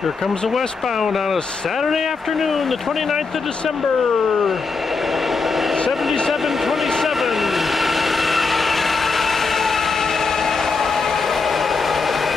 Here comes the westbound on a Saturday afternoon, the 29th of December. 7727.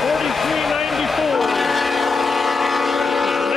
Forty-three ninety-four.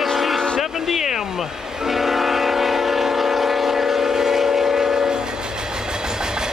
SD seventy M.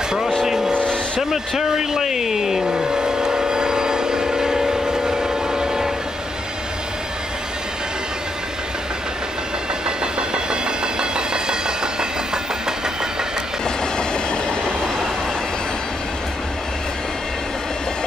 Crossing Cemetery Lane.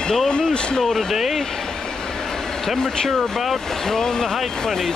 No new snow today. Temperature about well, in the high 20s.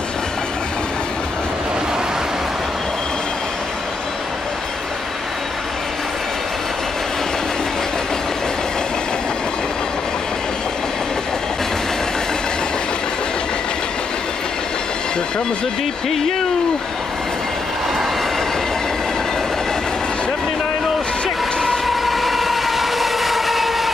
Here comes the DPU.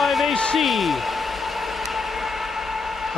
C45 AC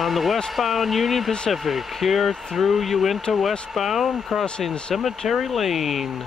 on the westbound Union Pacific here through Uintah westbound crossing Cemetery Lane.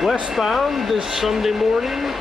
Westbound this Sunday morning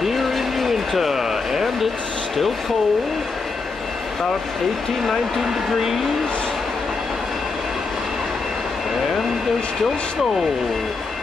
here in Uintah, and it's still cold, about 18, 19 degrees, and there's still snow.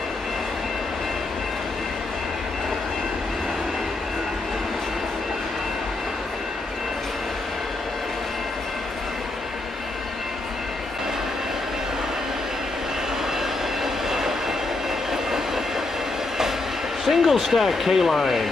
Single stack K-lines.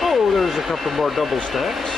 Oh, there's a couple more double stacks.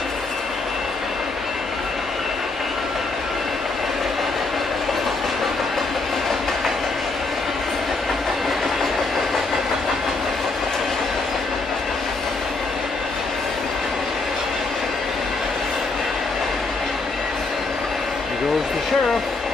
Goes the sheriff.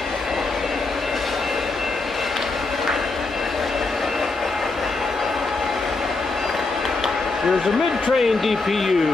Here's a mid-train DPU.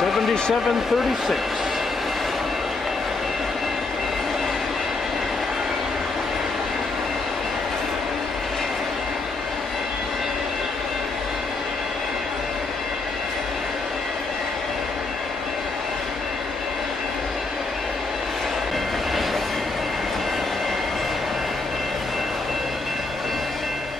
Seventy-seven thirty-six.